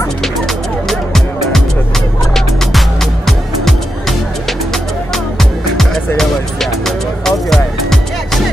I said, yeah,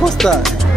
what's that? Right.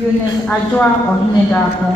Eunice Ajua Ohinedapo.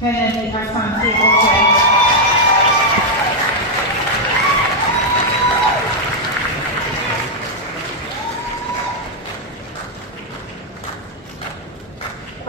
Kennedy Asante Okwai.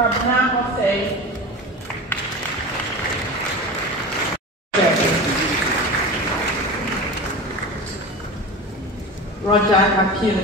Kwabena Osei, Roger Appeal.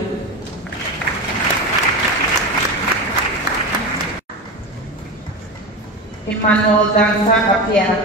Emmanuel Danza Apia.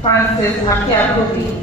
Francis Apia Kobi.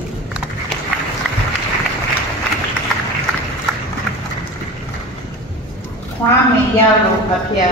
Kwame Yaro Apia.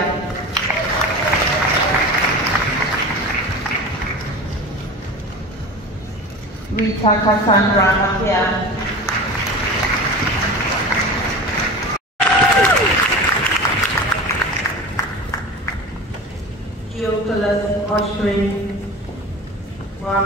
Rita Cassandra Apia. Theophilus Oshry from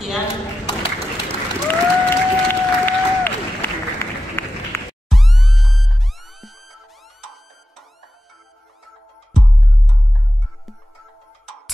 here.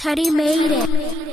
Teddy made it.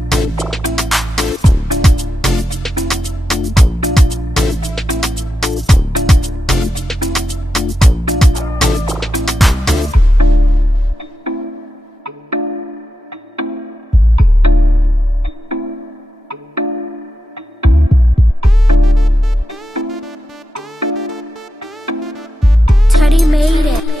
already made it.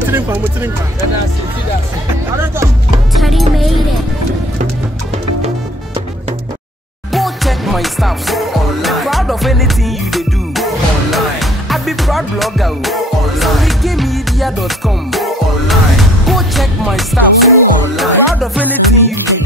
Tiri nkwa mo. Teddy made it. Go check my stuff online. Proud of anything you they do online. I be proud blogger online. SoniCmedia.com online. Go check my stuff online. Proud of anything you